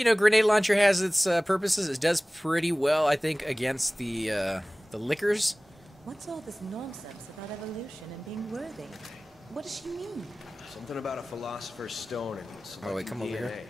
you know, grenade launcher has its uh, purposes. It does pretty well, I think, against the uh, the lickers. What's all this nonsense about evolution and being worthy? What does she mean? Something about a philosopher's stone and Oh, wait, selecting come over DNA. here.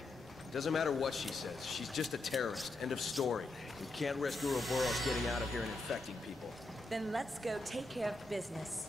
Doesn't matter what she says. She's just a terrorist. End of story. We can't risk Ouroboros getting out of here and infecting people. Then let's go take care of business.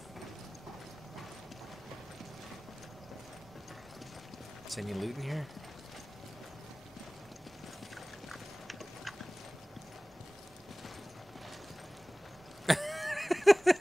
Is any loot in here?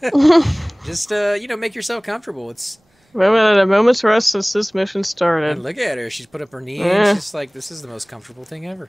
Just uh, you know, make yourself comfortable. It's haven't had a moment's rest since this mission started. and look at her. She's put up her knee Yeah. and she's like, "This is the most comfortable thing ever."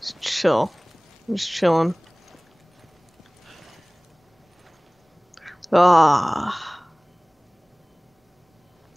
Just chill. I'm just chilling. Ah.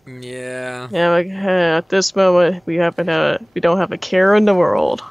Yeah. Yeah, like, at this moment, we had a, we don't have a care in the world.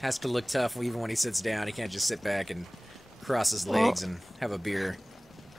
Has to look tough even when he sits down. He can't just sit back and cross his legs and have a beer.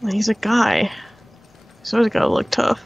He's a guy. He's always gotta look tough.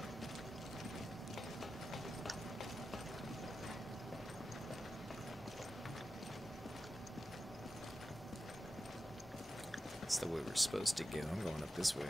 That's the way we're supposed to go. I'm going up this way.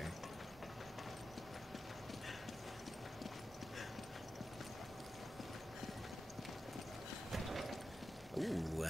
Ooh.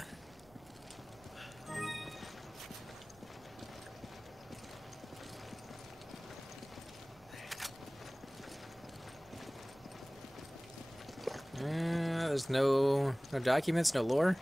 Uh, there's no no documents, no lore.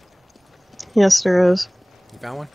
Yes, there is. You found one?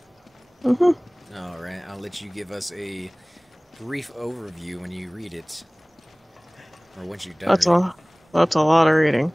Mm-hmm. All right, I'll let you give us a brief overview when you read it, or once you've done That's reading. a that's a lot of reading.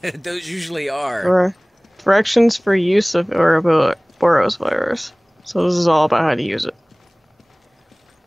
Those usually are. Or directions for use of Ouroboros virus. So this is all about how to use it.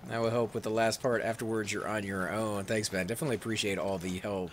I would hope with the last part afterwards you're on your own. Thanks, Ben. Definitely appreciate all the help.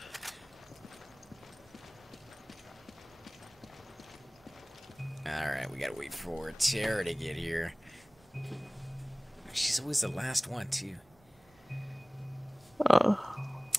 Alright, we gotta wait for Tara to get here. She's always the last one, too. Uh,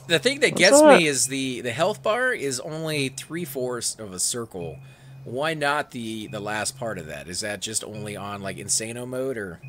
The thing that gets that? me is the the health bar is only three fourths of a circle. Why not the the last part of that? Is that just only on like Insano mode or?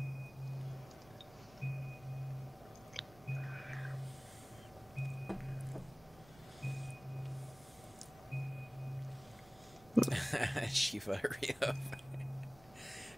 Sheva, up.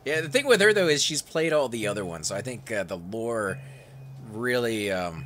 yeah, the thing with her though is she's played all the other ones, so I think uh, the lore really um,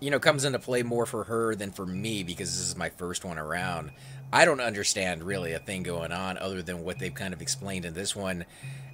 you know, comes into play more for her than for me because this is my first one around. I don't understand really a thing going on other than what they've kind of explained in this one.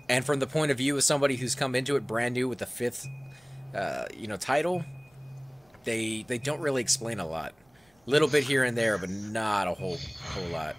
And from the point of view of somebody who's come into it brand new with the fifth, uh, you know, title, they they don't really explain a lot. Little bit here and there, but not a whole whole lot.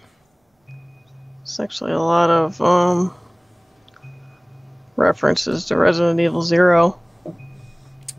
It's actually a lot of um references to Resident Evil Zero.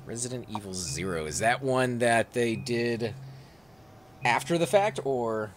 Resident Evil Zero is that one that they did after the fact, or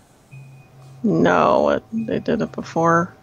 No, it, they did it before.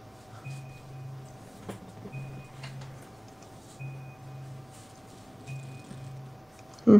Hmm.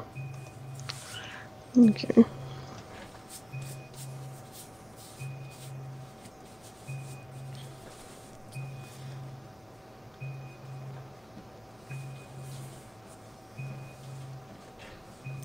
Okay.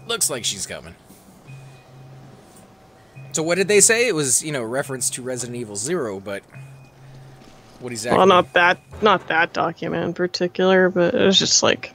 Looks like she's coming. So what did they say? It was, you know, reference to Resident Evil Zero, but what exactly? Well, not that, not that document in particular, but it was just like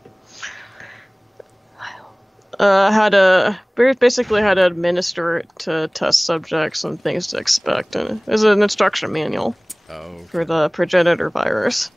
uh, how to basically how to administer it to test subjects and things to expect, and it was an instruction manual Oh, for the progenitor virus.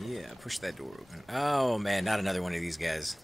yeah. Push that door open. Oh man, not another one of these guys.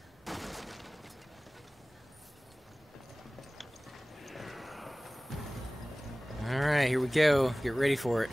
All right, here we go. Get ready for it.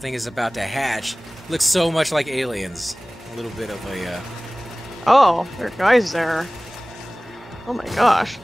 Thing is about to hatch. Looks so much like aliens. A little bit of a. Uh, Oh, there are guys there. Oh my gosh.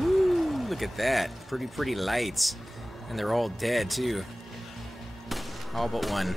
Ooh, look at that. Pretty, pretty lights. And they're all dead, too. All but one.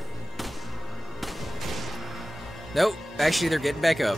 Nope. Actually, they're getting back up.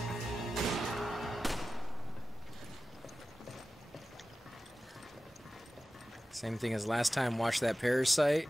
Same thing as last time. Watch that parasite.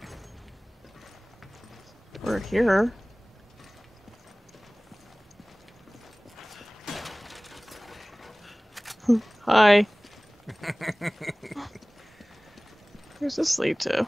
We're here. Hi. Where's this lead to?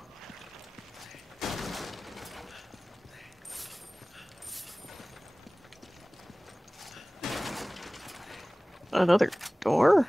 Another door?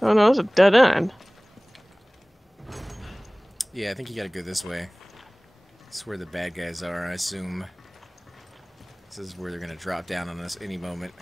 Oh no, it's a dead end. Yeah, I think you gotta go this way. Is where the bad guys are, I assume. This is where they're gonna drop down on us any moment.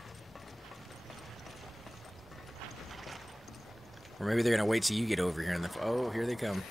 Or maybe they're gonna wait till you get over here and the oh, here they come.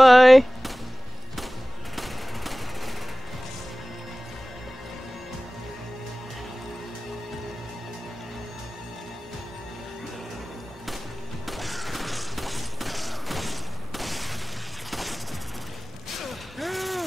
Oh,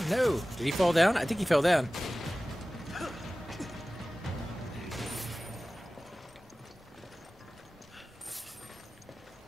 no! Did he fall down? I think he fell down.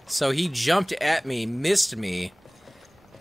So he jumped at me, missed me,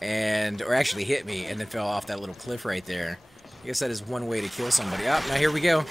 and or actually hit me, and then fell off that little cliff right there. I guess that is one way to kill somebody. Up now here we go.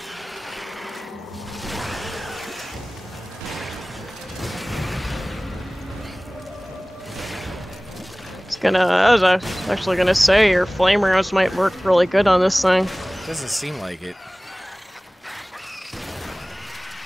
It's gonna. I was actually gonna say your flame arrows might work really good on this thing. Doesn't seem like it.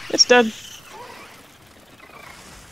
It's dead.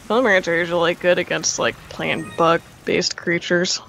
Flame arrows are usually good against like plant bug-based creatures.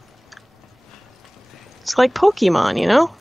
Like Pokemon, you know?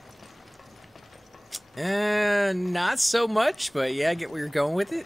Uh, not so much, but yeah, I get where you're going with it.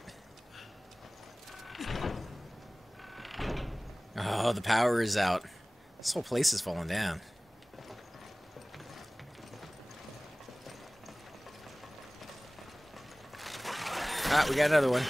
Oh, the power is out. This whole place is falling down. Ah, we got another one.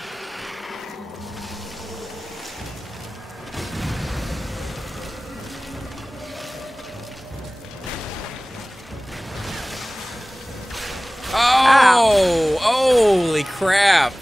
Holy crap.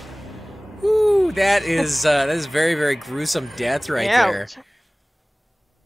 Woo, that is uh, that is very very gruesome death right there.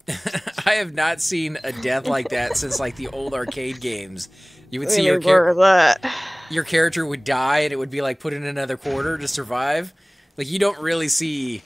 I have not seen a death like that since like the old arcade games. You would see your more char- that. your character would die and it would be like put in another quarter to survive. Like you don't really see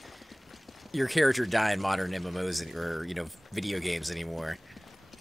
your character die in modern MMOs or you know video games anymore.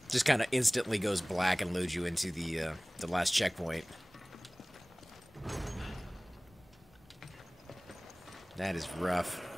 Just kind of instantly goes black and loads you into the uh, the last checkpoint. That is rough.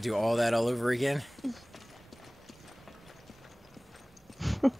Gotta do all that all over again?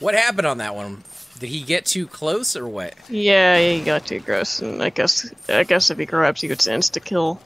what happened on that one? Did he get too close or what? Yeah, he got too gross, and I guess I guess if he grabs you, it's insta kill.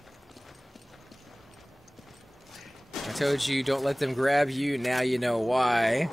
I told you don't let them grab you, now you know why.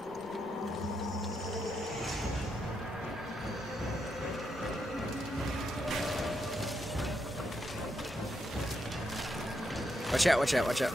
Watch out, watch out, watch out.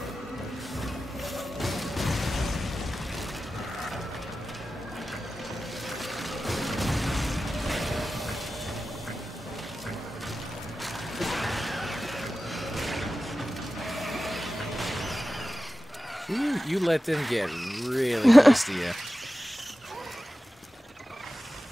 Ooh, you let them get really close to you.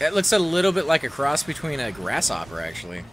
It looks a little bit like a cross between a grasshopper, actually.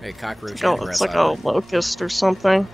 A cockroach Oh, it's like a locust or something.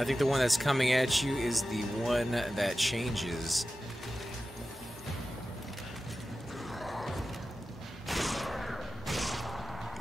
I think the one that's coming at you is the one that changes.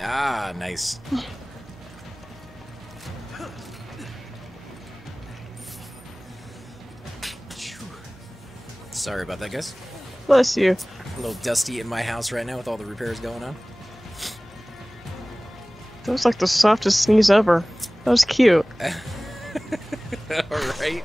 Ah, nice. Sorry about that, guys. Bless you. A little dusty in my house right now with all the repairs going on. That was like the softest sneeze ever. That was cute. Alright.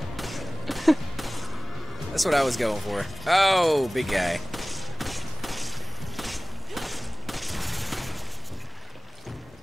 That's what I was going for. Oh, big guy.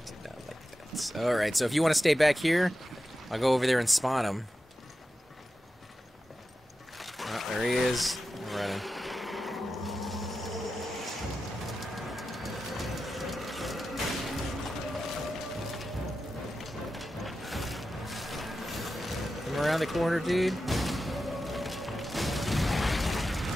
Like that. Alright, so if you want to stay back here, I'll go over there and spawn him.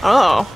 Oh.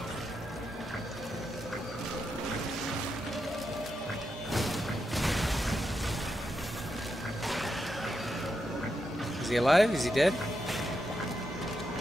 Is he alive? Is he dead?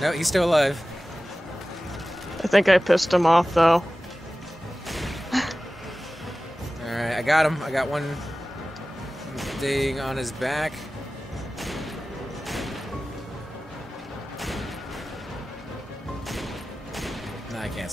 No, he's still alive. I think I pissed him off though. Alright, I got him. I got one thing on his back.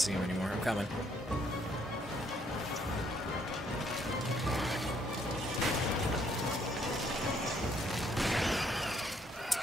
See him anymore. I'm coming.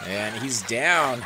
And he's down.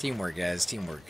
Teamwork, guys. Teamwork.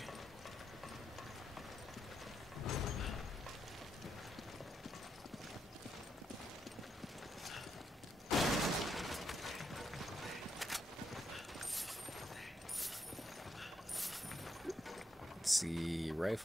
Let's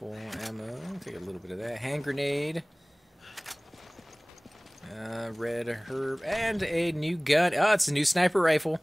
Rifle ammo. Take a little bit of that. Hand grenade. Uh, red herb. And a new gun. Oh, it's a new sniper rifle.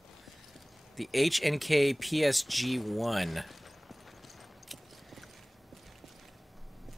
The H&K PSG-1.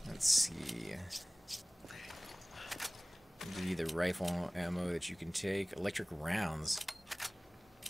Let's see. Give the rifle ammo that you can take. Electric rounds.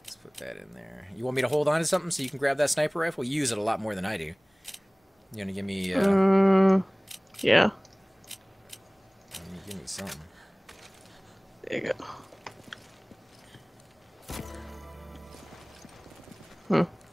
Let's put that in there. You want me to hold on to something so you can grab that sniper rifle? You use it a lot more than I do. You gonna give me, uh, Um, yeah. give me something. There you go.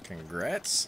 Congrats.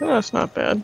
That's not bad.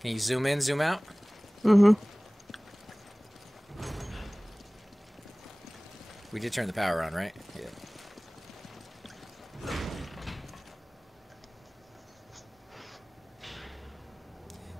Can you zoom in, zoom out? Mm-hmm. We did turn the power on, right? Yeah.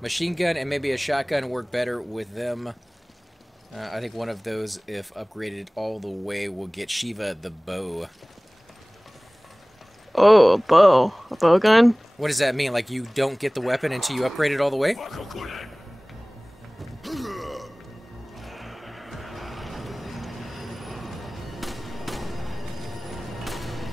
Machine gun and maybe a shotgun work better with them. Uh, I think one of those, if upgraded all the way, will get Sheva the bow. Oh, a bow. A bow gun? What does that mean? Like you don't get the weapon until you upgrade it all the way?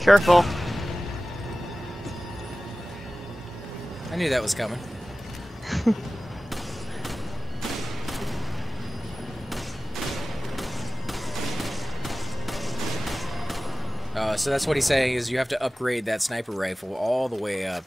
Careful. I knew that was coming. Uh, so that's what he's saying is you have to upgrade that sniper rifle all the way up,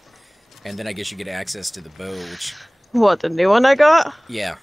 and then I guess you get access to the bow. Which, What, the new one I got? yeah,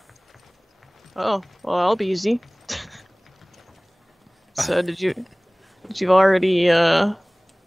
Oh, well, that'll be easy. so, did you... Did you already, uh...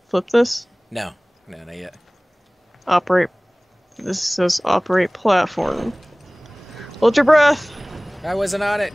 Flip this? no, no, not yet. Operate... This says operate platform. Hold your breath! I wasn't on it.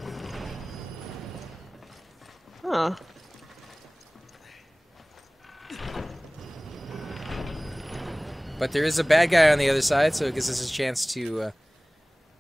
Huh. But there is a bad guy on the other side, so it gives us a chance to, uh,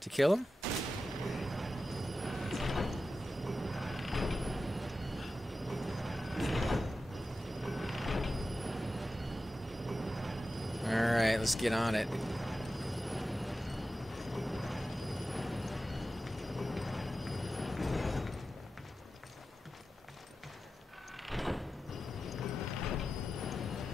to kill him. Alright, let's get on it.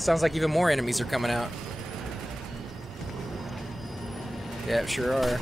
It sounds like even more enemies are coming out. Yeah, sure are.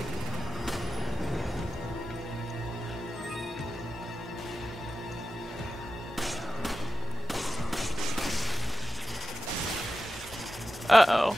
Uh-oh.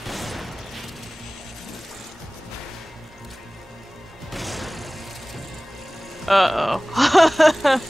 Uh-oh.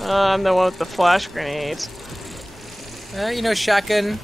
uh, I'm the one with the flash grenades. Uh, you know, shotgun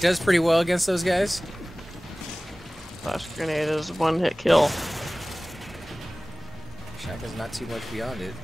does pretty well against those guys. Flash grenade is one hit kill. Shotgun's not too much beyond it.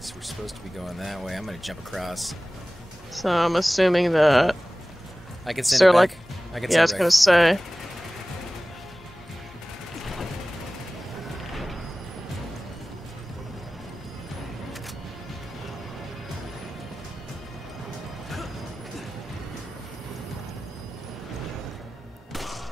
So we're supposed to be going that way. I'm gonna jump across. So I'm assuming that I can send it back. like- I can yeah, I was send gonna say.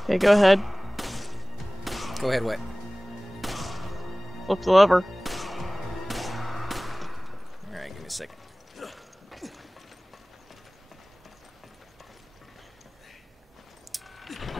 Okay, go ahead. Go ahead, what? Flip the lever. Alright, give me a second.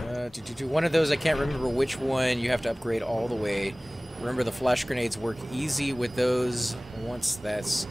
Uh, do, do, do. One of those, I can't remember which one, you have to upgrade all the way. Remember, the flash grenades work easy with those once that's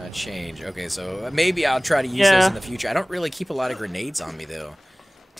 uh, changed. Okay, so uh, maybe I'll try to use those in the future. I don't really keep a lot of grenades on me, though.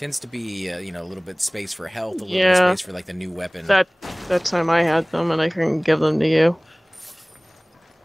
Tends to be, uh, you know, a little bit space for health, a little bit Yeah. of space for, like, the new weapon. That that time I had them, and I couldn't give them to you.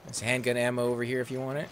There's handgun ammo over here if you want it.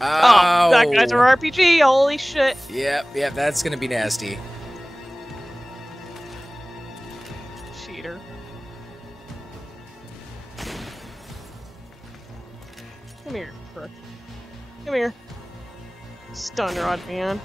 Oh, that guy's an RPG. Holy shit! Yep, yep, that's gonna be nasty. Come here, crook. Come here. Stun rod man.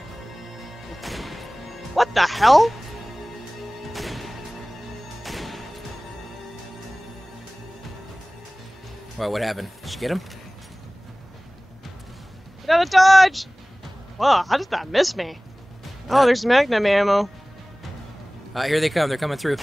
What the hell? Well, what happened? Did you get him? Get out of dodge! Wow, how did that miss me? Oh, there's magnum ammo. Uh, here they come. They're coming through.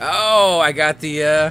Oh, I got the. Uh.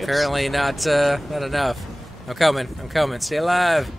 Apparently not. Uh, not enough. I'm coming. I'm coming. Stay alive.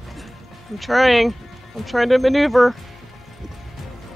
I'm trying. I'm trying to maneuver.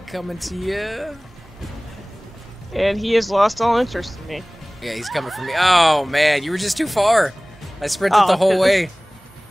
Coming to you. And he has lost all interest in me. Yeah, he's coming for me. Oh man, you were just too far. I sprinted Oh, the whole way.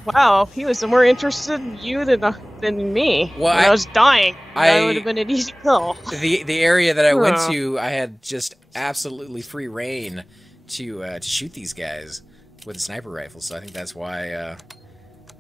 Wow, he was more interested in you than uh, than me. Well, I, I- was dying. I- that would have been an easy kill. The the area that I went to, I had just absolutely free reign to uh, to shoot these guys with a sniper rifle. So I think that's why uh,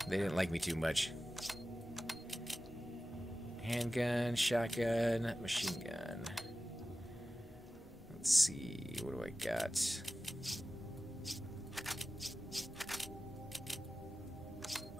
they didn't like me too much. Handgun, shotgun, machine gun. Let's see, what do I got?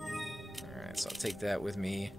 Alright, so I'll take that with me.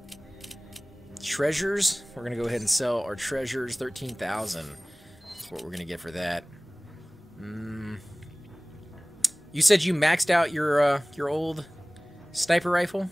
Treasures, we're gonna go ahead and sell our treasures. 13,000 That's what we're gonna get for that. Mm. You said you maxed out your, uh, your old sniper rifle?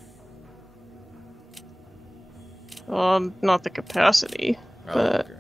Um, not the capacity. Oh, But- okay.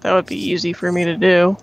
That would be easy for me to do.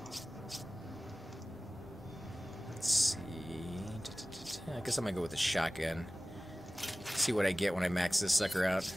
Let's see. I guess I'm gonna go with the shotgun. See what I get when I max this sucker out.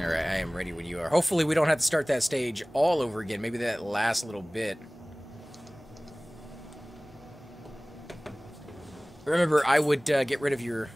Alright, I am ready when you are. Hopefully we don't have to start that stage all over again. Maybe that last little bit. Remember, I would uh, get rid of your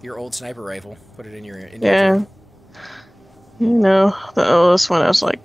your old sniper rifle. Put it in your inventory. Yeah. You know, the, this one has like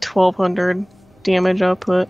1200 damage output.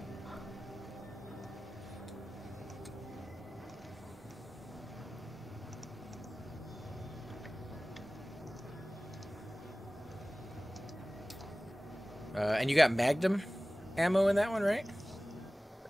And you got Magnum ammo in that one, right?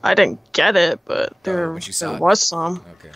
I didn't get it, but oh, there, you there was some. Okay.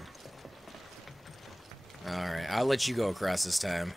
Alright, I'll let you go across this time.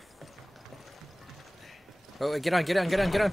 Oh, wait, get on, get on, get on, get on.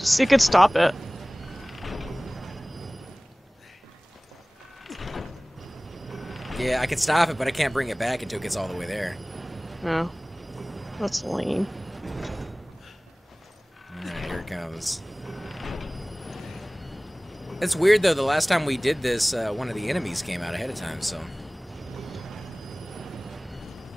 See, you could stop it. Yeah, I can stop it, but I can't bring it back until it gets all the way there. No. That's lame. It comes. It's weird though, the last time we did this, uh, one of the enemies came out ahead of time, so.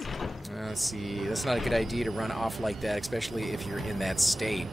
Uh, Let's see, that's not a good idea to run off like that, especially if you're in that state.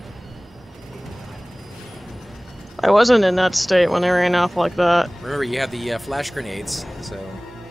I wasn't in that state when I ran off like that. Remember, you have the uh, flash grenades, so.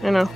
You know.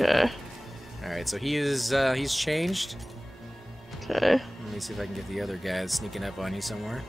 Okay. Alright, so he is, uh, he's changed. Okay. Let me see if I can get the other guy sneaking up on you somewhere.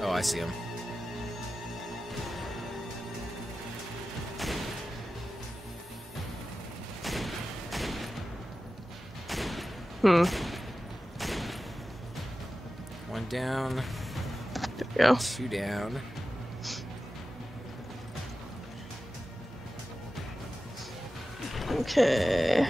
Oh, I see him. Hmm. One down, There we go. two down. Okay.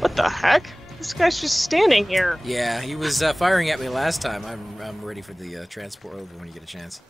What the heck? This guy's just standing here. Yeah, he was uh, firing at me last time. I'm, I'm ready for the uh, transport over when you get a chance.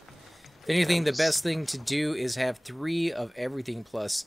If anything, the best thing to do is have three of everything plus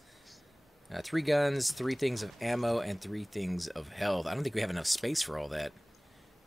uh, three guns, three things of ammo, and three things of health. I don't think we have enough space for all that.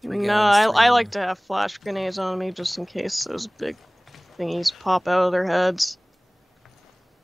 Three no, I, I like to have flash grenades on me just in case those big thingies pop out of their heads.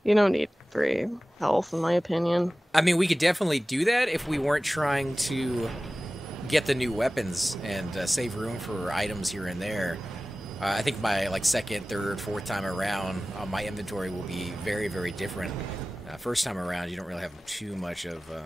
You don't need three health, in my opinion. I mean, we could definitely do that if we weren't trying to get the new weapons and uh, save room for items here and there. Uh, I think my like second, third, fourth time around, uh, my inventory will be very, very different. Uh, first time around, you don't really have too much of uh,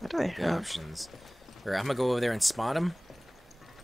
What do I the have? options. Here, I'm gonna go over there and spot him.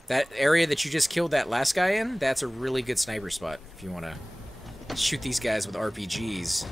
That area that you just killed that last guy in, that's a really good sniper spot if you want to shoot these guys with RPGs.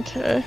Okay.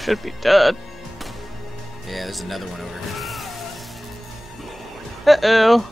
Should be dead. There's another one over here. Uh oh.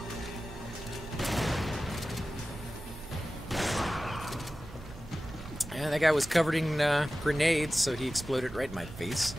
Yeah, that guy was covered in uh, grenades, so he exploded right in my face.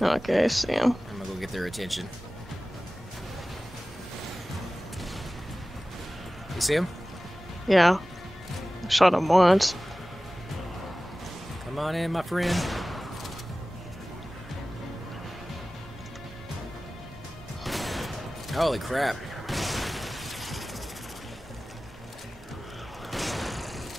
Okay, Sam. I'm gonna go get their attention. You see him? Yeah. Shot him once. On in, my friend. Holy crap.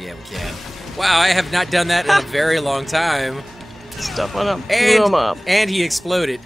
Yeah, we can. Wow, I have not done that in a very long time. Stuff on him. And, him up. and he exploded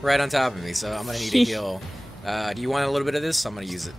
right on top of me, so I'm gonna need a heal. Uh, do you want a little bit of this? I'm gonna use it.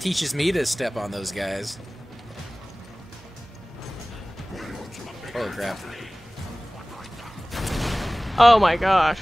Teaches me to step on those guys. Holy crap. Oh my gosh.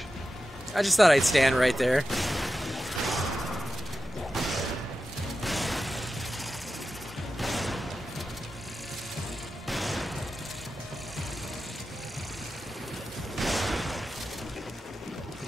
I just thought I'd stand right there.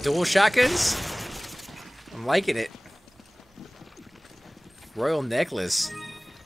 Dual shotguns? I'm liking it. Royal necklace.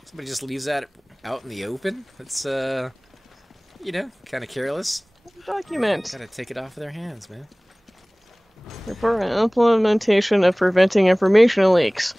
Somebody just leaves that out in the open? That's, uh, you know, kind of careless. Document. Gotta take it off of their hands, man. Report on implementation of preventing information leaks.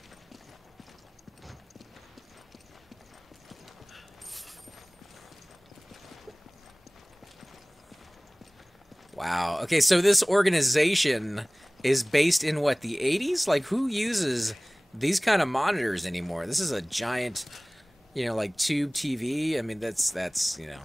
Wow. Okay, so this organization is based in what the 80s? Like who uses these kind of monitors anymore? This is a giant, you know, like tube TV. I mean, that's that's, you know,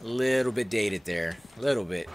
a little bit dated there. A little bit.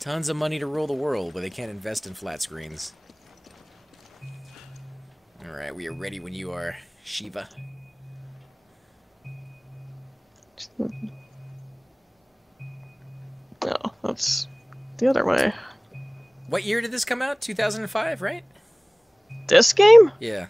Tons of money to rule the world, but they can't invest in flat screens. Alright, we are ready when you are, Sheva. No, that's the other way. What year did this come out? 2005, right? This game? Yeah,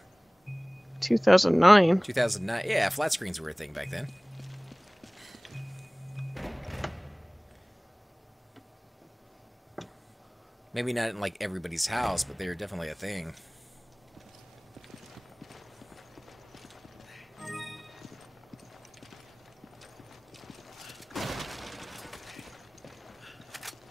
2009. 2009. Yeah, flat screens were a thing back then. Maybe not in like everybody's house, but they were definitely a thing.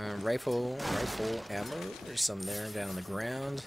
Uh, rifle, rifle ammo. There's some there down on the ground.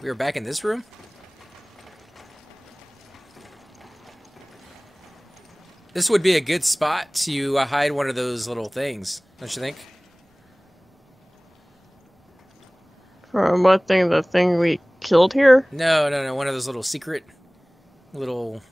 We are back in this room? This would be a good spot to uh, hide one of those little things, don't you think? From what thing? The thing we killed here? No, no, no. One of those little secret, little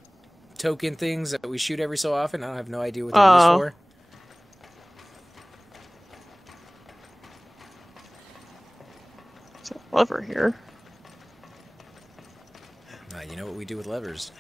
token things that we shoot every so often. I have no idea what they're Oh. used for. There's a lever here. Uh, you know what we do with levers,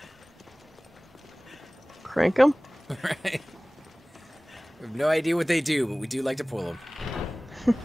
Crank them? right? We have no idea what they do, but we do like to pull them.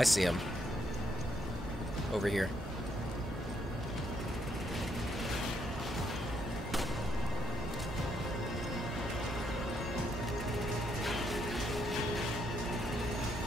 I see him. Over here.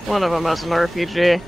One of them has an RPG. Yeah,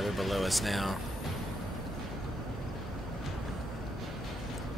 they're below us now.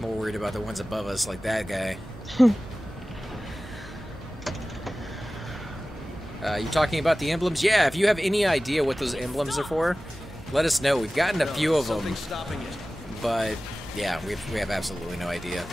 More worried about the ones above us, like that guy. uh, you talking about the emblems? Yeah, if you have any idea what those emblems are for, let us know. We've gotten a No, few of them, stopping it. but yeah, we have, we have absolutely no idea.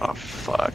Oh, fuck.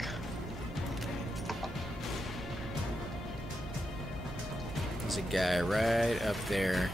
There's a guy right up there.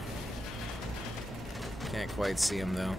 Can't quite see him though.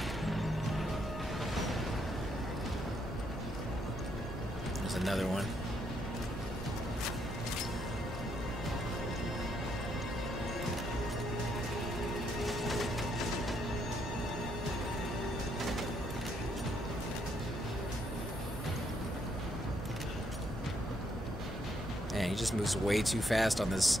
Man, he just moves way too fast on this.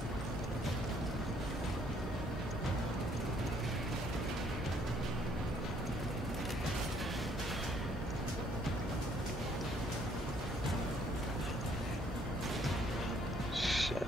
Shit.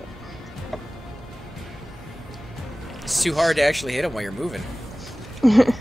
It's too hard to actually hit him while you're moving.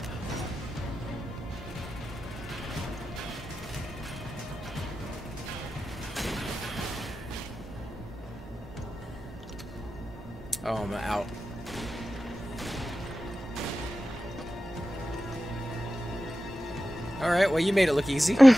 you made it look easy.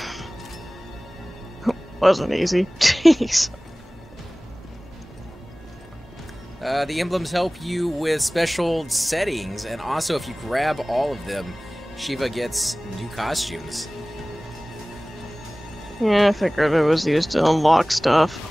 Wasn't easy. Jeez. Uh, the emblems help you with special settings, and also if you grab all of them, Sheva gets new costumes. Yeah, I figured it was used to unlock stuff.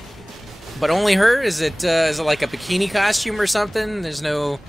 But only her? Is it uh, is it like a bikini costume or something? There's no.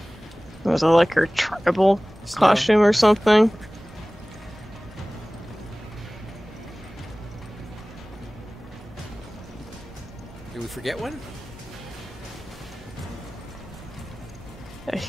Was it like her tribal There's no- costume or something?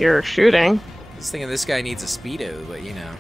Her shooting. I was thinking this guy needs a speedo, but you know.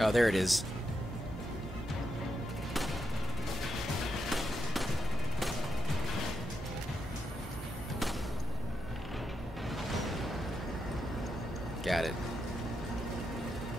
Oh, there it is. Got it.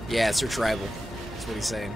Yeah, it's her tribal. That's what he's saying.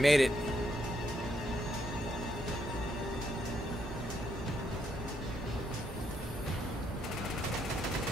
Made it.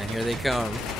And here they come.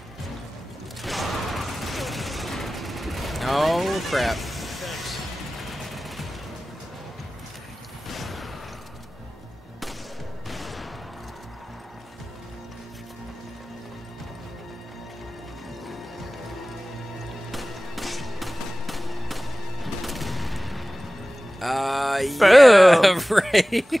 Yeah, right.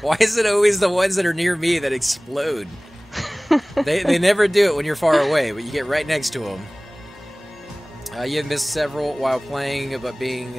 Why is it always the ones that are near me that explode? they, they never do it when you're far away, but you get right next to them. Uh, you have missed several while playing, but being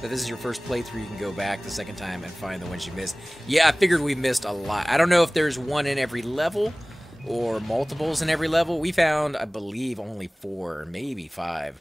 that this is your first playthrough, you can go back the second time and find the ones you missed. Yeah, I figured we missed a lot. I don't know if there's one in every level or multiples in every level. We found, I believe, only four, maybe five.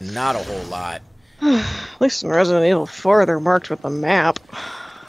Not a whole lot. At least in Resident Evil 4, they're marked with a map.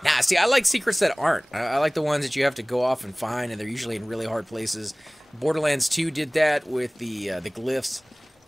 Nah, see, I like secrets that aren't. I, I like the ones that you have to go off and find, and they're usually in really hard places. Borderlands 2 did that with the uh, the glyphs,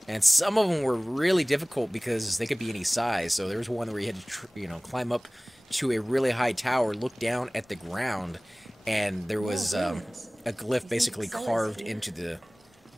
and some of them were really difficult because they could be any size. So there was one where you had to, tr- you know, climb up to a really high tower, look down at the ground, and there was um, a glyph basically carved into the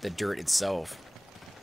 the dirt itself.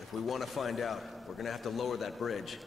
If we want to find out, we're gonna have to lower that bridge.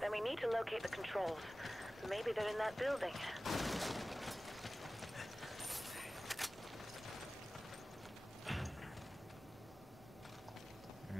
Then we need to locate the controls. Maybe they're in that building.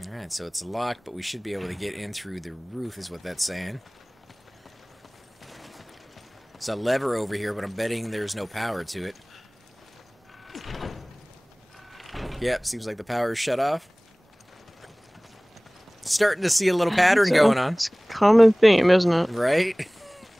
Alright, so it's locked, but we should be able to get in through the roof, is what that's saying. There's a lever over here, but I'm betting there's no power to it. Yep, seems like the power is shut off. Starting to see a little pattern So, going on, It's a common theme, isn't it? right?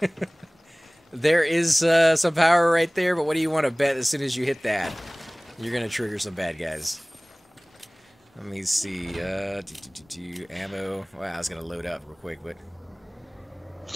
there is uh, some power right there, but what do you want to bet as soon as you hit that? You're going to trigger some bad guys. Let me see. Uh, do, do, do, ammo. Wow, I was gonna load up real quick, but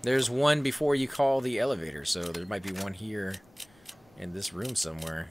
there's one before you call the elevator, so there might be one here in this room somewhere.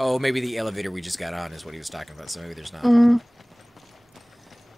Oh, maybe the elevator we just got on is what he was talking about. So maybe there's not. Mm.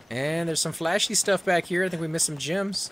And there's some flashy stuff back here. I think we missed some gems.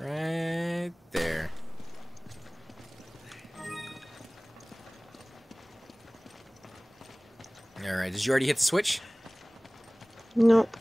Right there. Alright, did you already hit the switch? Nope.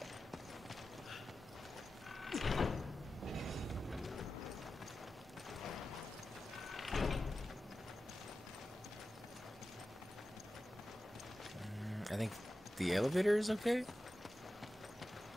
I think the elevator is okay.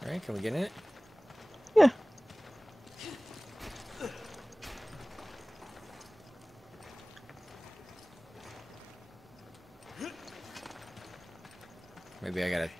Alright, can we get in it? Yeah. Maybe I gotta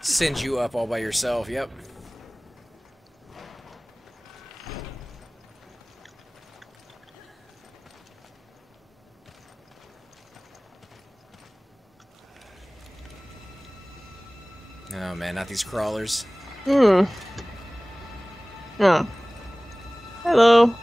send you up all by yourself. Yep. Oh man, not these crawlers. Hmm. Oh. Hello.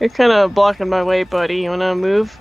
You're kind of blocking my way, buddy. You wanna move?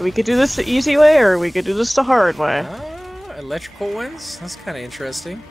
We could do this the easy way, or we could do this the hard way. Uh, electrical ones? That's kind of interesting.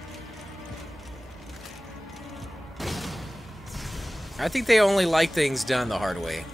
I think they only like things done the hard way.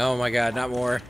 Oh my god, not more.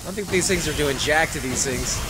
I don't think these things are doing jack to these things.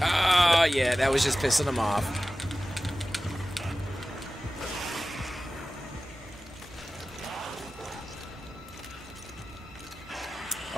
Oh, yeah, that was just pissing them off.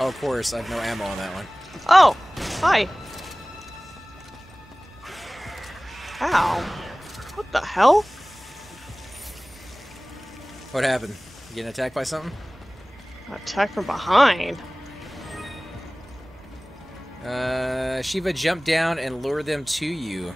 Oh, of course, I have no ammo on that one. Oh! Hi! Ow. What the hell? What happened? You getting attacked by something? Attack from behind. Uh, Sheva, jump down and lure them to you.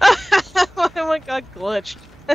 oh my god, glitched.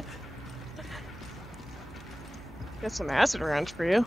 Got some acid rounds for you.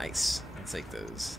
Nice. I'll take those.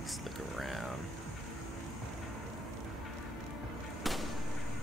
Let's look around.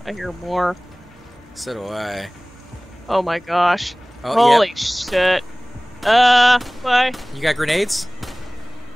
I hear more. So do I. Oh my gosh. Oh, Holy shit. Uh, bye. You got grenades?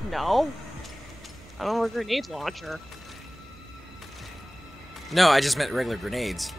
No. I don't have a grenade launcher. No, I just meant regular grenades.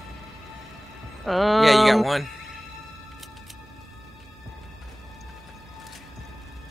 Um, yeah, you got one.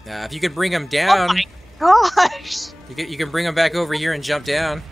Uh, if you could bring them down. Oh down, my gosh! you can, you can bring them back over here and jump down.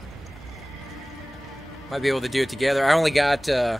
Might be able to do it together. I only got uh,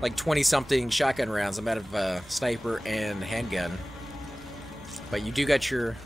like 20 something shotgun rounds. I'm out of uh, sniper and handgun. But you do got your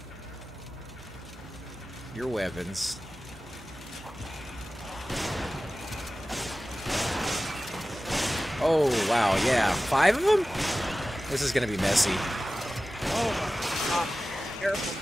your weapons. Oh wow, yeah, five of them. This is gonna be messy. Oh my god. Careful.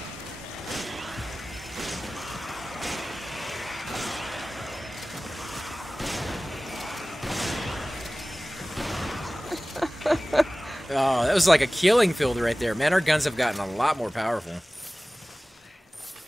Oh, that was like a killing field right there. Man, our guns have gotten a lot more powerful.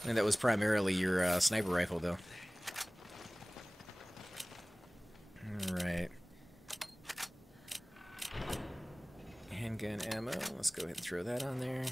And that was primarily your uh, sniper rifle, though. Alright. Handgun ammo. Let's go ahead and throw that on there.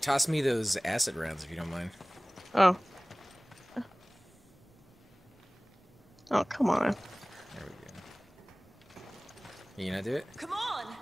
Toss me those acid rounds if you don't mind. Oh. Oh, come on. There we go. You gonna do it? Come on!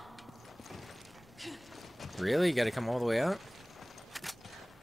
Really? You gotta come all the way out?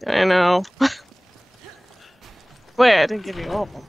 I know. Wait, I didn't give you all of them.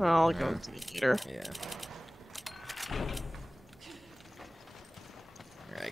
I'll go to the later. Yeah.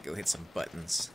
Go hit some buttons.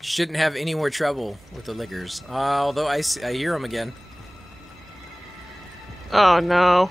Shouldn't have any more trouble with the lickers. Uh, although I, see, I hear them again. Oh no.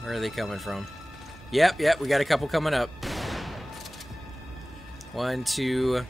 Where are they coming from? Yep, yep, we got a couple coming up. One, two,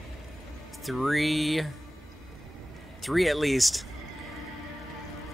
three. Three at least.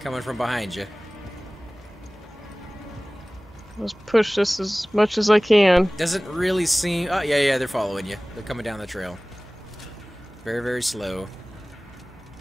Coming from behind you. Let's push this as much as I can. Doesn't really seem... Oh, yeah, yeah, they're following you. They're coming down the trail. Very, very slow.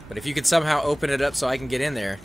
But if you could somehow open it up so I can get in there.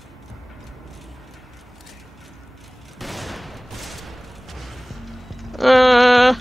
Uh.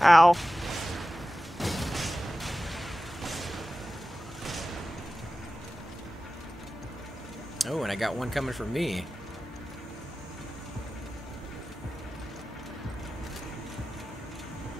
Ow. Oh, and I got one coming from me.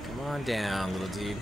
Come on down, little dude.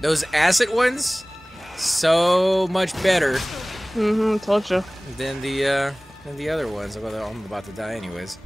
Those acid ones, so much better Mm-hmm, told you. than the uh, than the other ones. Although I'm about to die anyways.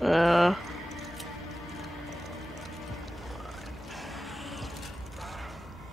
Uh.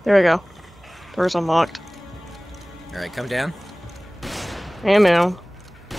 There we go. Door's unlocked. All right, come down. Hey, man.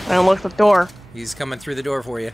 I unlocked the door. He's coming through the door for you.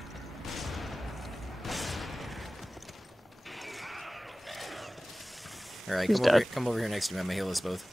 All right, He's come over, dead. come over here next to me. I'm gonna heal us both.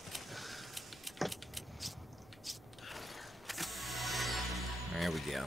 There we go.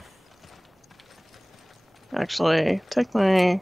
Actually, take my.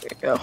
There you go.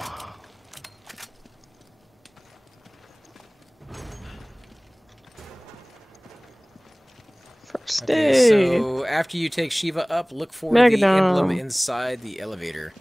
First Okay, day. so after you take Sheva up, look for Megadom. the emblem inside the elevator.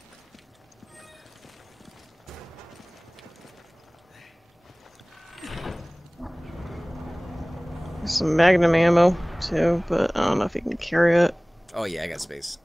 Some magnum ammo too, but I don't know if you can carry it. Oh yeah, I got space.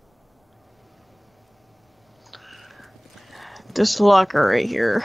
This locker right here.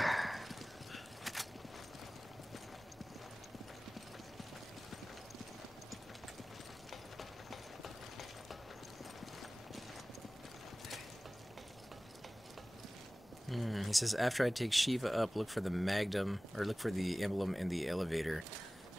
Hmm, he says after I take Sheva up, look for the magnum or look for the emblem in the elevator.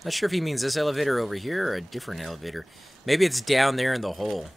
Not sure if he means this elevator over here or a different elevator. Maybe it's down there in the hole,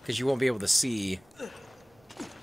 because you won't be able to see.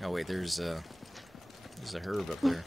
Oh wait, there's a there's a herb up there.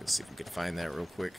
Let's see if we can find that real quick.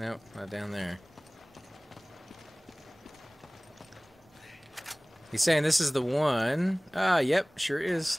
Nope, not down there. He's saying this is the one. Ah, yep, sure is.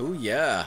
Ooh, yeah.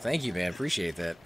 Thank you, man. Appreciate that.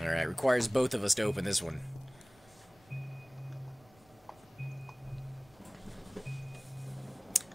Alright, requires both of us to open this one.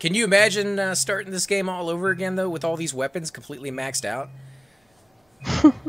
Can you imagine uh, starting this game all over again, though, with all these weapons completely maxed out?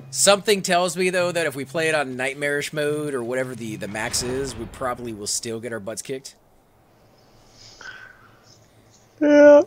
Something tells me, though, that if we play it on Nightmarish mode or whatever the, the max is, we probably will still get our butts kicked. Yeah,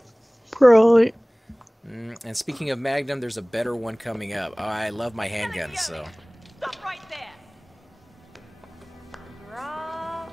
probably. Mm, and speaking of Magnum, there's a better one coming up. Oh, I love my handguns, so. Stop right there! Bravo!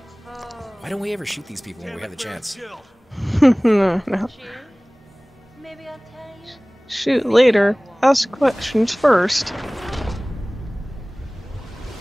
Why don't we ever shoot these people when we have the chance? no, no. Cheers. Maybe I'll tell you. Shoot later. Ask questions first.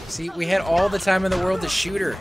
See, we had all the time in the world to shoot her.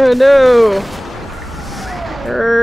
Oh no! Her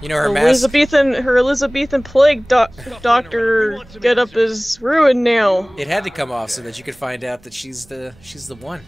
You know, her mask. Elizabethan, her Elizabethan plague doc- doctor get up is ruined now. It had to come off so that you could find out that she's the she's the one.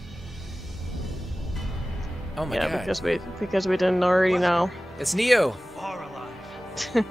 Oh my yeah, god. because we because we didn't already know. It's Neo. This is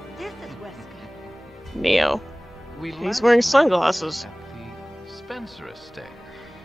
Wesker. Neo. We He's wearing sunglasses. At the Spencer estate,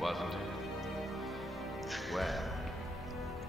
wasn't it? Well,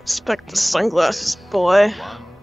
Expect the sunglasses, boy. one big family reunion.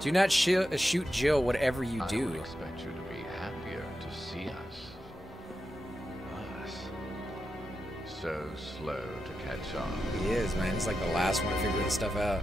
Do not sh- uh, shoot Jill whatever you do. I expect you to be happier to see us. Us. So slow to catch on. He is, man. He's like the last one to figure this stuff out.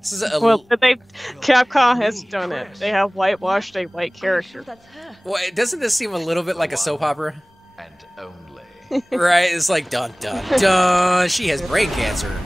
This is a Well, they Capcom has done it. They have whitewashed a white character. That's her. well, doesn't this seem a little bit like a soap opera? And only. Right? It's like dun dun dun. She has brain cancer.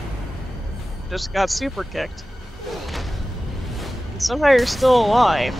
Just got super kicked. And somehow you're still alive.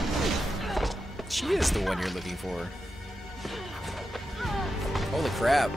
She is the one you're looking for. Holy crap.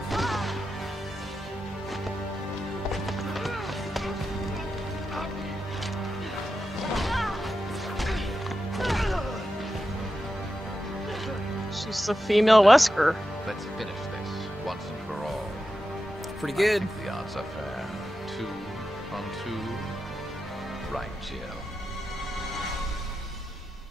She's the female Wesker. Let's finish this. Pretty I good. think the odds are fair. Two on two. Right, Jill.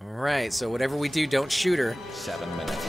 All right, so whatever we do, don't shoot her. Seven minutes.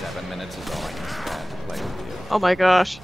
Seven minutes is all I can spend to play with you. Oh my gosh.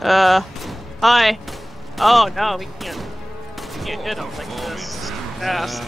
Uh, hi. Oh no, we can't. We can't hit him like this. Fast.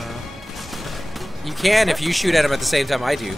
You can if you shoot at him at the same time I do.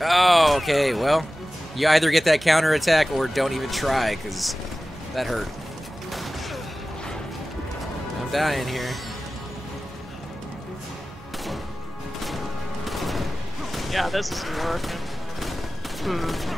Oh, okay. Well, you either get that counter attack or don't even try, because that hurt. I'm dying here. Yeah, this isn't working. Hmm.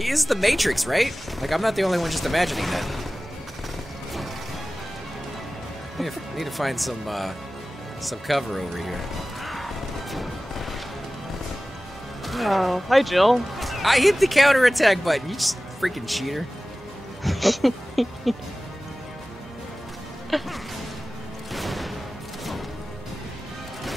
He is the Matrix, right? Like, I'm not the only one just imagining that. Need to, need to find some, uh, some cover over here. Oh, hi Jill. I hit the counter attack button. You just freaking cheater.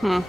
Hmm.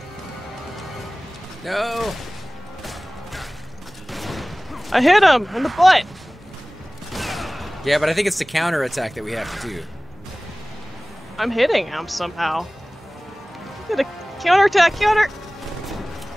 No. I hit him in the butt. Yeah, but I think it's the counter attack that we have to do. I'm hitting him somehow. Get a counterattack, counter.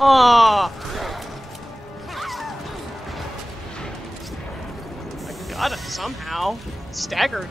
Aw. I got it somehow. Staggered.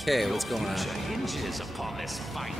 Okay, what's going on? hinges upon this fight.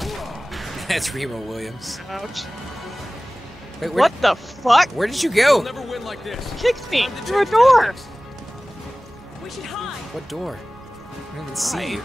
That's Remo Williams. Ouch. Wait, where, What the fuck? Where did you go? Never win like this. Kicked me to through a door. tactics. We should hide. What door? I don't even see you.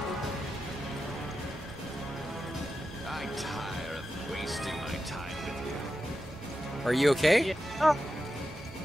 I tire of wasting my time with you. Are you okay? Yeah. Oh.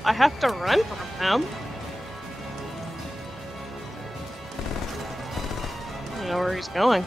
I have to run from him. I don't know where he's going.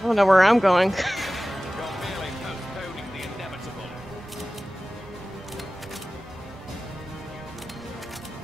I don't know where I'm going.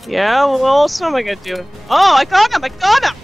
yeah, well, what else am I gonna do? Oh, I got him! I got him!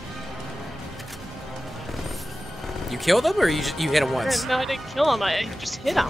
You killed him, or you just, you hit him once? No, I didn't kill him. I just hit him.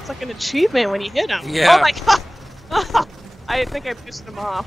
It's like an achievement when you hit him. Yeah. Oh my god! I think I pissed him off.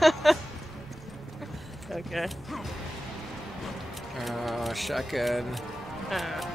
okay. Oh, shotgun. Uh,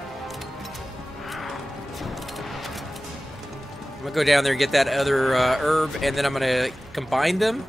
I'm gonna go down there and get that other uh, herb, and then I'm gonna combine them.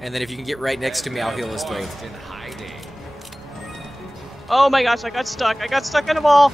And then if you can get right next to me, I'll heal us both. Oh my gosh, I got stuck. I got stuck in a wall.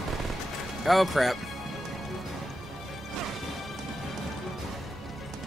Oh crap.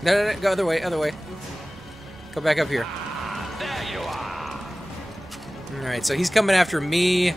No, no, no, go other way, other way. Go back up here. There you are. All right, so he's coming after me.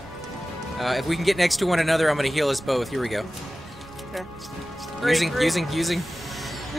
Uh, if we can get next to one another, I'm gonna heal us both. Here we go. Okay. Using, Great, great. using, using.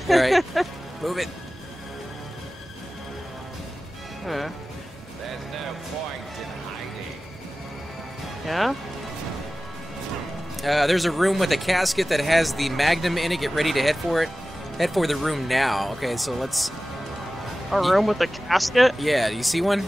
All right, move it. Huh. There's no point in hiding. Yeah? Uh, there's a room with a casket that has the magnum in it. Get ready to head for it. Head for the room now. Okay, so let's. A room with a casket? Yeah, do you see one?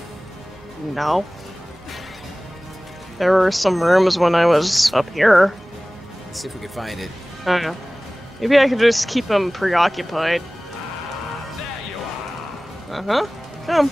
No. There were some rooms when I was up here. Let's see if we can find it. I don't know. Maybe I could just keep him preoccupied. There you are. Uh huh. Come.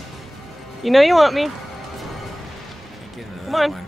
You know you want me. Come on.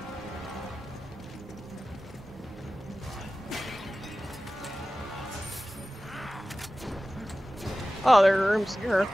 Oh, there are rooms here.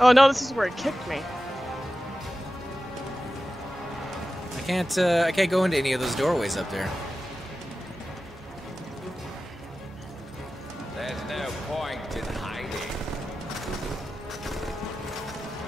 Oh no, this is where it kicked me. I can't. Uh, I can't go into any of those doorways up there. There's no point in hiding.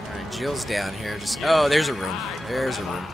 All right, Jill's down here. Just. Oh, there's a room. There's a room.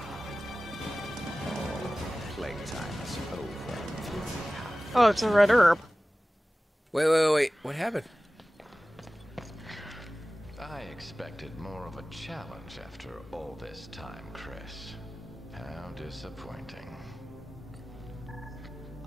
Playtime's over. Oh, it's a red herb. Wait, wait, wait, wait. What happened? I expected more of a challenge after all this time, Chris. How disappointing.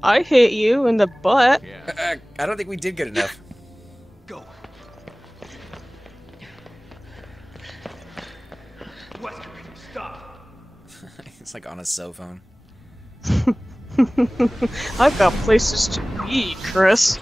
I hit you in the butt. Yeah. Uh, uh, I, don't think we did good enough. Go. Wesker, stop. it's like on a cell phone. I've got places to be, Chris.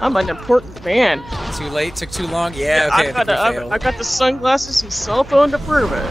I'm an important man. Too late? Took too long? Yeah, yeah okay. I, got I, the, I got the sunglasses and cell phone to prove it.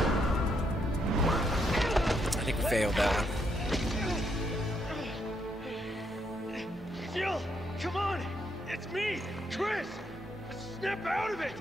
I think we failed that. Out of it.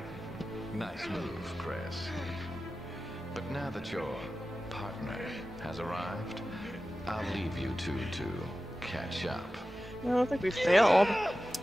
Nice move, Chris. But now that your partner has arrived, I'll leave you two to catch up. I don't think we failed.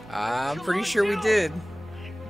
I'm pretty sure we did.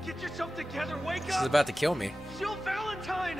Get yourself together. Wake She's up. about to kill me. Jill Valentine.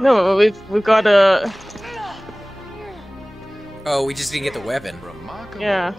No, we've we've got a Oh, we just didn't get the weapon. Remarkable. Yeah.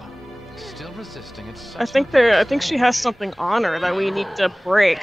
Still resisting at such I think there I think she has something on her that we need to break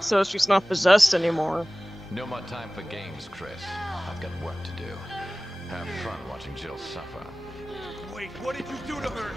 so she's not possessed anymore. No more time for games, Chris. I've got work to do. Have fun watching Jill suffer. Wait, what did you do to her?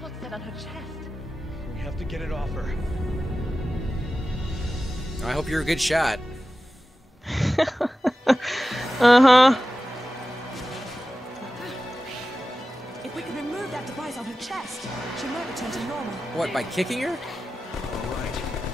What's that on her chest? We have to get it off her. I hope you're a good shot. Uh-huh. If we can remove that device on her chest, she might return to normal. What, by kicking her?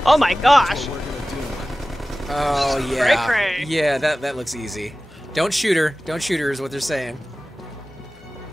Oh my gosh. We're gonna do. Oh, yeah. cray. Yeah, that, that looks easy. Don't shoot her. Don't shoot her is what they're saying.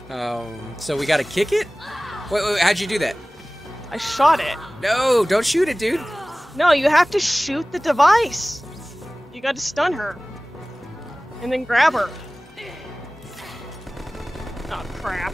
Um, so we gotta kick it? Wait, wait, how'd you do that? I shot it. No, don't shoot it, dude. No, you have to shoot the device. You got to stun her. And then grab her. Oh crap.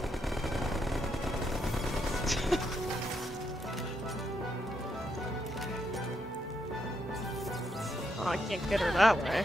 oh, I can't get her that way.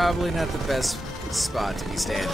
Probably not the best spot to be standing.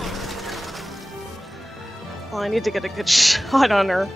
Well, I need to get a good shot on her.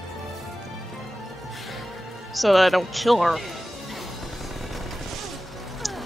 So that I don't kill her.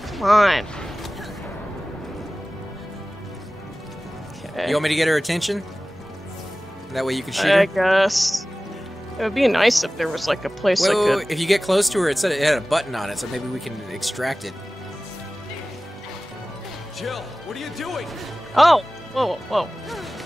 Come on. Okay. You want me to get her attention? That way you can shoot I her? guess. It would be nice if there was like a place Wait, I wait, could. wait, if you get close to her, it said it had a button on it, so maybe we can extract it. Jill, what are you doing? Oh! Whoa, whoa, whoa.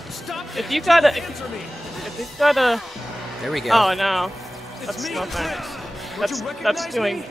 Stop! If you gotta. If, Answer me. if you've gotta. There we go. Oh no. It's That's me, nothing. Chris. Don't That's, you recognize that's doing. me?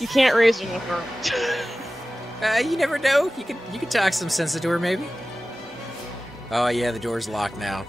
You can't reason with her. Uh, you never know. You could you could talk some sense into her, maybe. Oh yeah, the door's locked now.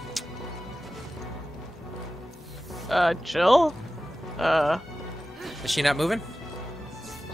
uh, Jill? Uh, Is she not moving?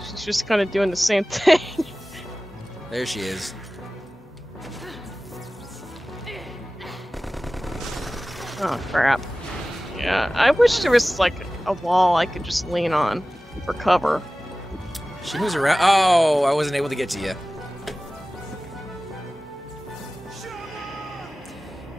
she's just kind of doing the same thing. There she is. Oh crap. Yeah, I wish there was like a wall I could just lean on for cover. She moves around. Oh, I wasn't able to get to you.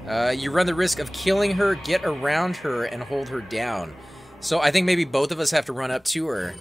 Uh, you run the risk of killing her, get around her, and hold her down. So I think maybe both of us have to run up to her,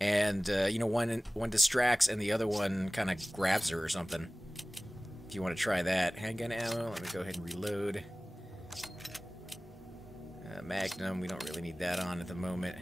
and uh, you know, one one distracts and the other one kind of grabs her or something. If you want to try that, handgun ammo. Let me go ahead and reload. Uh, Magnum. We don't really need that on at the moment.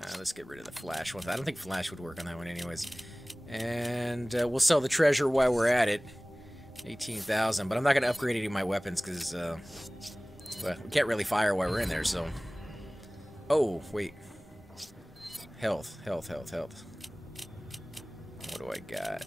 Uh, let's get rid of the flash one. I don't think flash would work on that one anyways. And uh, we'll sell the treasure while we're at it. 18,000, but I'm not going to upgrade any of my weapons because uh, we can't really fire while we're in there, so... Oh, wait. Health, health, health, health. What do I got?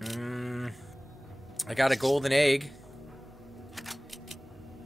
Mm, I got a golden egg.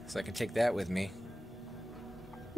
So I can take that with me.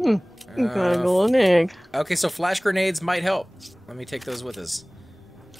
Hmm. You got a Uh, golden egg. Okay, so flash grenades might help. Let me take those with us.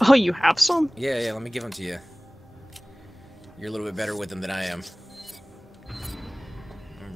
Oh, you have some? Yeah, yeah, let me give them to you. You're a little bit better with them than I am.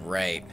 Right.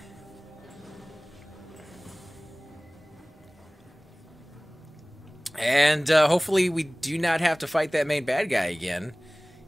And uh, hopefully we do not have to fight that main bad guy again.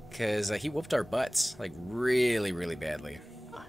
Because uh, he whooped our butts. Like, really, really badly.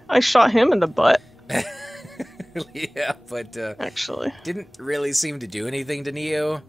I shot him in the butt. yeah, but uh, Actually. didn't really seem to do anything to Neo.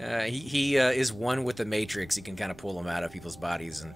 Uh, he he uh, is one with the Matrix. He can kind of pull him out of people's bodies and.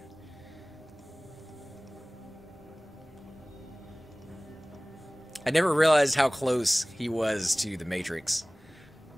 I never realized how close he was to the Matrix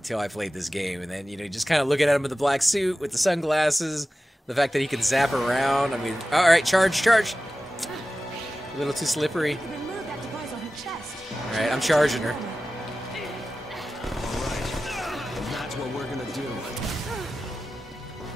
until I played this game, and then you know just kind of looking at him with the black suit with the sunglasses, the fact that he can zap around. I mean, all right, charge, charge. A little too slippery. Remove that device on her chest. All right, I'm charging her. And that's what we're gonna do.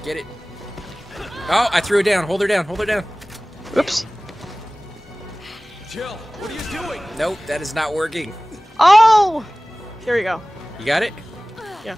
Get it. Oh, I threw her down. Hold her down. Hold her down. Oops. Jill, what are you doing? Nope, that is not working. Oh! Here you go. You got it? Yeah.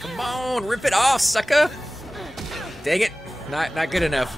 Come on, rip it off, sucker. Dang it. Not not good enough.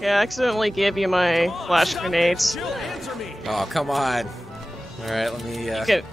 Yeah, I accidentally gave you my flash grenades. Jill, answer me! Oh, come on. All right, let me uh You could,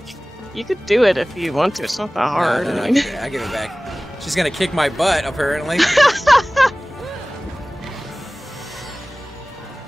you could do it if you want to. It's not that hard. no, no, I I, mean- give it- I give it back. She's gonna kick my butt, apparently.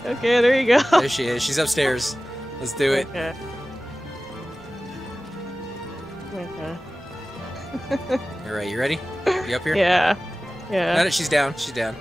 okay, there you go. there she is. She's upstairs. Let's do it. Okay. Okay. All right, you ready? You up here? Yeah. No, Yeah. no, she's down. She's down.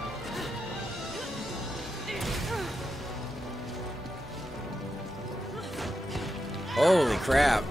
Holy crap.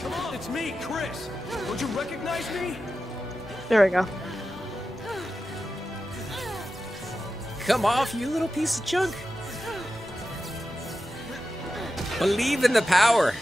Come on, it's me, Chris. Don't you recognize me? There we go. Come off, you little piece of junk. Believe in the power.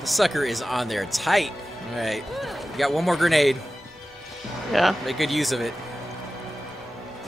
The sucker is on there tight. All right. You got one more grenade. Yeah. Make good use of it.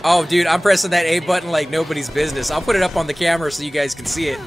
Oh, dude, I'm pressing that A button like nobody's business. I'll put it up on the camera so you guys can see it.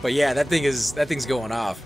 But yeah, that thing is that thing's going off.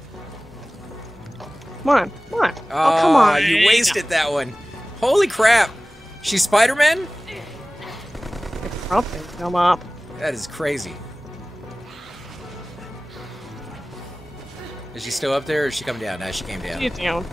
Come on. Come on. Oh, come on. You wasted that one. Holy crap. She's Spider-Man? Something. Come up. That is crazy. Is she still up there or is she coming down? Now she came down. You down.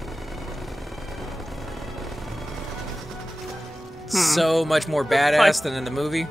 So much more badass than in the movie.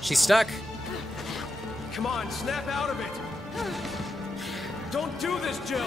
She's stuck. Come on, snap out of it. Don't do this, Jill.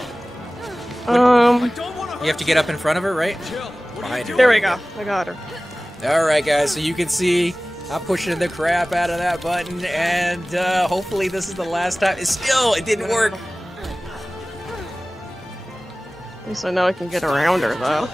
Um. I don't want to hurt You have to get up in front of her, right? Jill, what are Behind you her. doing? There we go. I got her. Alright, guys, so you can see I'm pushing the crap out of that button, and uh, hopefully this is the last time. It's still, it didn't work. At least I know I can get around her though.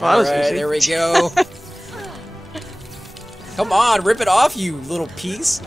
Well, Alright, there we go. Come on, rip it off, you little piece.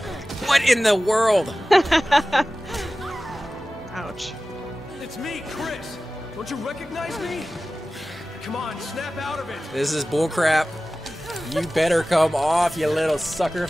What in the world? Ouch. It's me, Chris. Don't you recognize me? Come on, snap out of it. This is bullcrap. You better come off, you little sucker.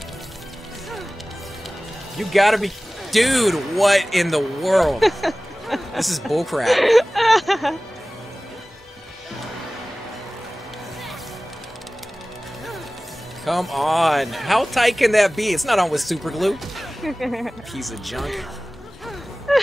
You gotta be. Dude, what in the world? this is bullcrap. Come on. How tight can that be? It's not on with super glue. Piece of junk.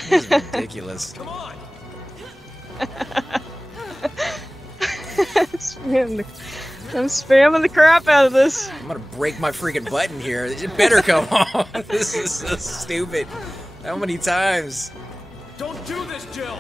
This is ridiculous. Come on. Spam the- I'm spamming the crap out of this. I'm gonna break my freaking button here. It better come on. this is so stupid. How many times? Don't do this, Jill.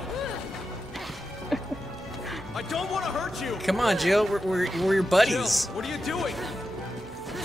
I don't want to hurt you. Come on, Jill. We're, we're, we're your Jill, buddies. what are you doing?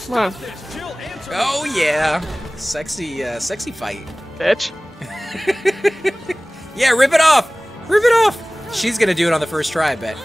Come on, Jill. Oh yeah, sexy, uh, sexy fight. bitch. Yeah, rip it off. Rip it off. She's gonna do it on the first try, I bet.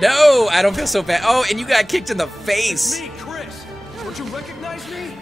No, I don't feel so bad. Oh, and you got kicked in the It's face. me, Chris. Don't you recognize me?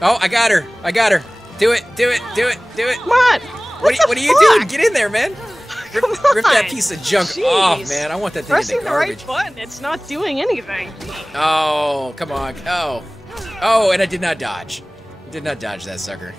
Oh, I got her. I got her. Do it. Do it. Do it. Do it. Come on. What, are you, the what are you fuck? doing? Get in there, man. Rip, Come rip that piece of junk off, man. I want that thing in Pressing the the right button, it's not doing anything. Oh, come on. Oh. Oh, and I did not dodge. Did not dodge that sucker.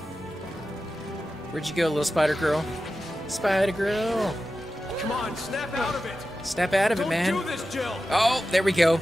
Where'd you go, little spider girl? Spider girl. Come on, snap out of it. Snap out of it, Don't man. do this, Jill. Oh, there we go.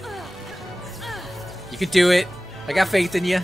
You could do it. I got faith in you.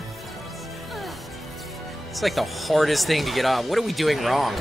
It's like the hardest thing to get off. What are we doing wrong?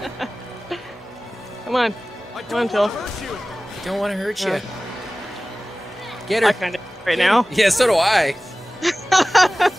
Come on. I Come on, don't Jill. want to hurt you. Don't want to hurt you. Uh. Get I her. kind of right now. Yeah, so do I.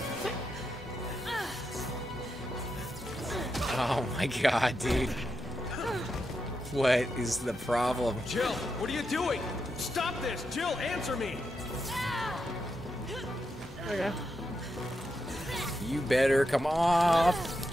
oh my god, dude. What is the problem? Jill, what are you doing? Stop this! Jill, answer me! Okay. You better come off.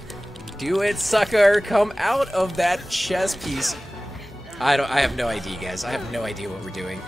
Do it, sucker. Come out of that chess piece. I don't I have no idea, guys. I have no idea what we're doing.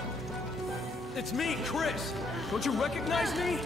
It's me, Chris! Don't you recognize me?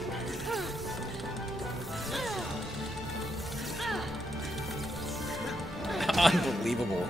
Unbelievable.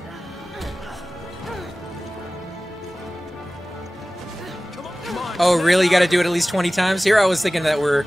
Oh, really? You got to do it at least 20 times? Here I was thinking that we're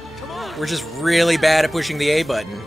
we're just really bad at pushing the A button.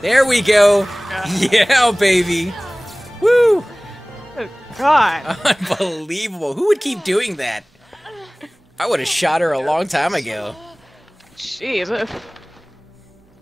There we go. Yeah, baby. Woo! Oh, God. Unbelievable. Who would keep doing that? I would have shot her a long time ago. Jesus.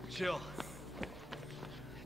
Jill.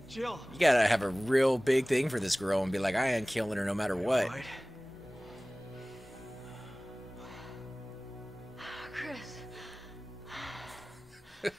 Jill. You gotta have a real big thing for this girl and be like, I ain't killing her no matter what. so.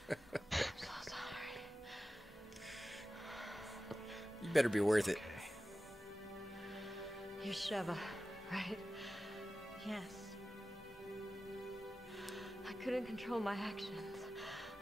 You better be worth it. You're Sheva, right? Yes. I couldn't control my actions.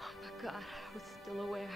Oh, but God, I was still aware.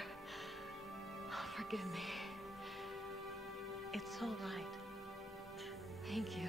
Oh, forgive me. It's all right. Thank you.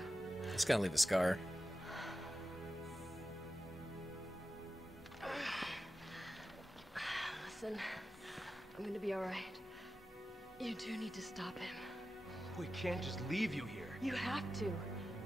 It's gonna leave a scar. Listen, I'm gonna be alright. You do need to stop him. We can't just leave you here. You have to.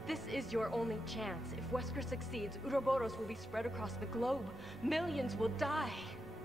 This is your only chance. If Wesker succeeds, Uroboros will be spread across the globe. Millions will die.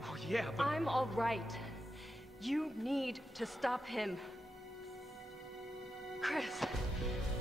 Oh, yeah, but. I'm all right. You need to stop him. Chris,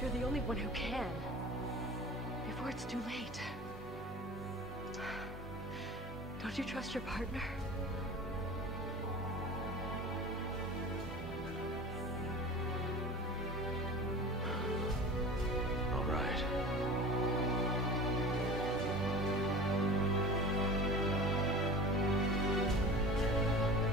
you're the only one who can. Before it's too late. Don't you trust your partner?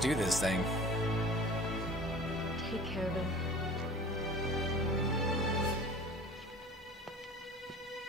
Do this thing. Take care of him.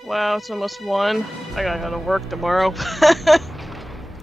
Wow, it's almost one. I gotta go to work tomorrow.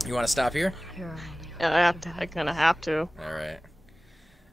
You want to stop here? Here I am. yeah, I have to. I kind of have to. All right.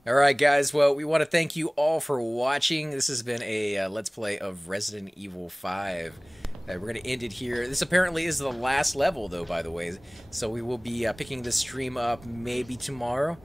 All right, guys. Well, we want to thank you all for watching. This has been a uh, Let's Play of Resident Evil 5. Uh, we're going to end it here. This apparently is the last level, though, by the way. So we will be uh, picking this stream up maybe tomorrow.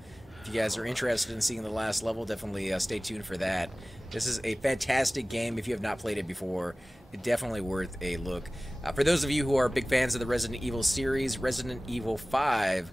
If you guys are interested in seeing the last level, definitely uh, stay tuned for that. This is a fantastic game. If you have not played it before, definitely worth a look. Uh, for those of you who are big fans of the Resident Evil series, Resident Evil 5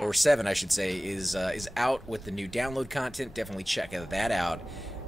or 7, I should say, is uh, is out with the new download content. Definitely check that out.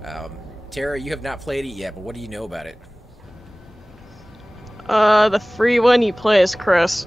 Um, Tara, you have not played it yet, but what do you know about it? Uh, the free one you play as Chris,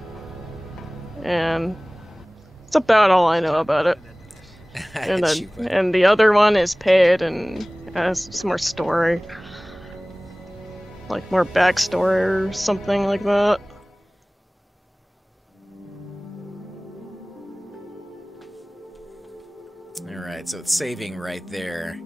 and it's about all I know about it. And then, and the other one is paid and has some more story, like more backstory or something like that. All right, so it's saving right there.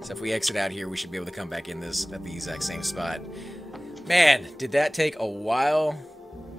So if we exit out here, we should be able to come back in this at the exact same spot. Man, did that take a while?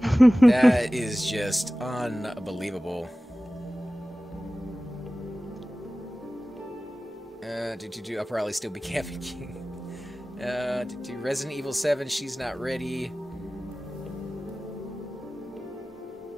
that is just unbelievable. Uh, do, do, do, I'll probably still be camping. uh, do, do, Resident Evil 7, she's not ready.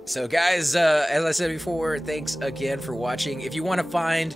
So, guys, uh, as I said before, thanks again for watching. If you want to find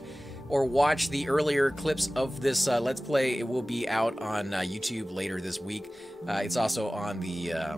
or watch the earlier clips of this uh, Let's Play, it will be out on uh, YouTube later this week. Uh, it's also on the uh,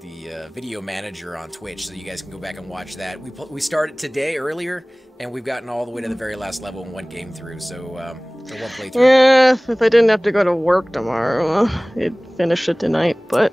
the uh, video manager on Twitch, so you guys can go back and watch that. We we started today earlier, and we've gotten all the way to the very last level in one game through. So, um, one playthrough. Yeah, if I didn't have to go to work tomorrow, I'd finish it tonight. But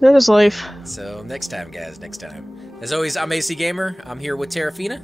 that is life. So next time, guys, next time. As always, I'm AC Gamer. I'm here with Terrafina.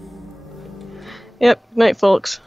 Yep. Night, folks.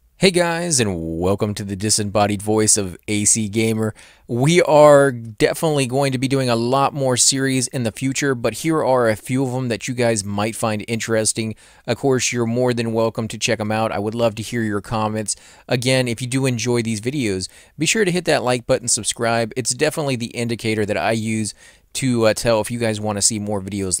Hey guys, and welcome to the disembodied voice of AC Gamer. We are definitely going to be doing a lot more series in the future, but here are a few of them that you guys might find interesting. Of course, you're more than welcome to check them out. I would love to hear your comments. Again, if you do enjoy these videos, be sure to hit that like button, subscribe. It's definitely the indicator that I use to uh, tell if you guys want to see more videos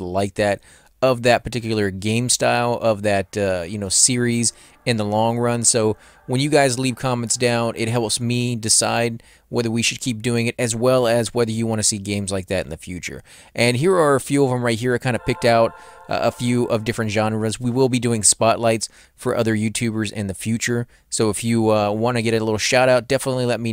like that of that particular game style of that uh, you know series in the long run. So when you guys leave comments down it helps me decide whether we should keep doing it as well as whether you want to see games like that in the future. And here are a few of them right here. I kind of picked out uh, a few of different genres. We will be doing spotlights for other youtubers in the future. So if you uh, want to get a little shout out definitely let me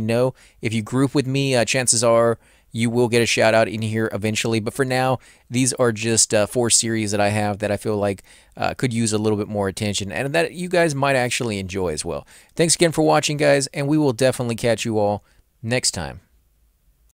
know. If you group with me uh, chances are you will get a shout out in here eventually. But for now, these are just uh, four series that I have that I feel like uh, could use a little bit more attention and that you guys might actually enjoy as well. Thanks again for watching, guys, and we will definitely catch you all next time.